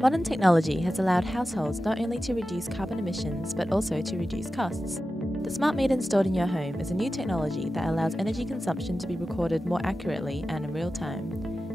Modern technology has allowed households not only to reduce carbon emissions but also to reduce costs. The smart meter installed in your home is a new technology that allows energy consumption to be recorded more accurately and in real time.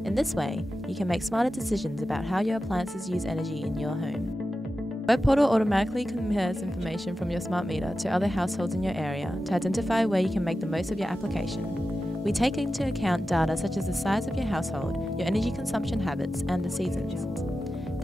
In this way, you can make smarter decisions about how your appliances use energy in your home. Web Portal automatically compares information from your smart meter to other households in your area to identify where you can make the most of your application. We take into account data such as the size of your household, your energy consumption habits, and the seasons.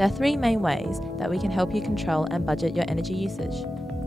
There are three main ways that we can help you control and budget your energy usage.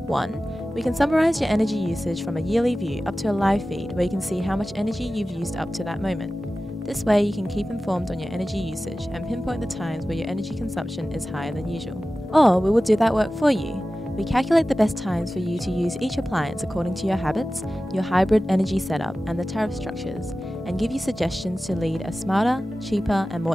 1. We can summarize your energy usage from a yearly view up to a live feed where you can see how much energy you've used up to that moment. This way, you can keep informed on your energy usage and pinpoint the times where your energy consumption is higher than usual. Or we will do that work for you. We calculate the best times for you to use each appliance according to your habits, your hybrid energy setup, and the tariff structures, and give you suggestions to lead a smarter, cheaper, and more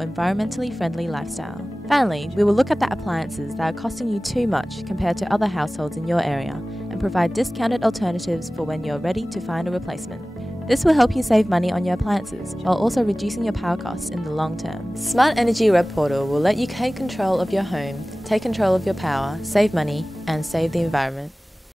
environmentally friendly lifestyle. Finally, we will look at the appliances that are costing you too much compared to other households in your area and provide discounted alternatives for when you're ready to find a replacement. This will help you save money on your appliances while also reducing your power costs in the long term. Smart Energy Web Portal will let you take control of your home, take control of your power, save money, and save the environment.